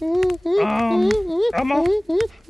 Um, Elmo?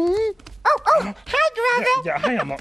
Oh, oh, hi, Grover. Yeah, hi, Elmo.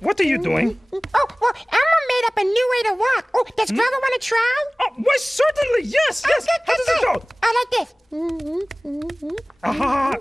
What are you doing? Oh, well, Elmo made up a new way to walk. Oh, does Grover want to try? Oh, why, certainly, yes, Oh, yes. good, How good, does it go? I like this. Ah,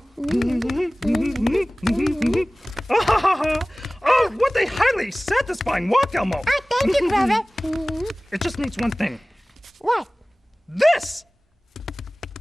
ah, oh, what a highly satisfying walk, Elmo. Oh, thank you, Grover. It just needs one thing. What? This!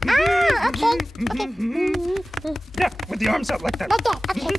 Ah, okay. Mm-hmm. Okay. Mm-hmm. Mm-hmm. Yeah, with the arms out like that. Like that, okay.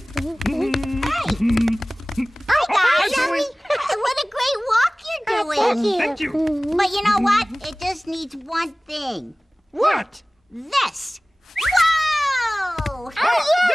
Oh, hi, Zoe. Zoe. what a great walk you're Oh, doing. thank you. Thank you. But you know what? It just needs one thing. What? This. Whoa! Oh, yeah,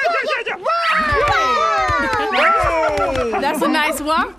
yeah, yeah, yeah. Whoa! That's a nice walk.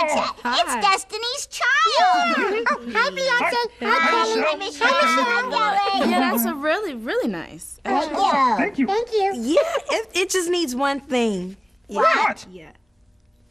Thanks. Hi. It's Destiny's Child. Oh, hi, Beyonce. Hi, Hi, Kelly. Michelle. Hi, Michelle. Hi, Kelly. Yeah, that's a really, really nice. Thank you. Thank you. Thank you. Yeah, it, it just needs one thing. What? Yeah.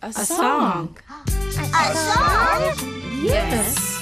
A song. A song? Yes.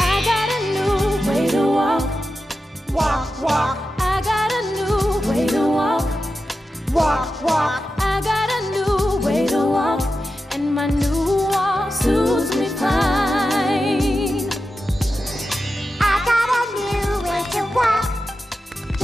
I got a new way to walk. Walk, walk. I got a new way to walk. Walk, walk.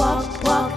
Walk, walk,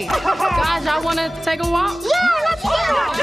Hey, guys, y'all want to take a walk? Yeah, let's do it.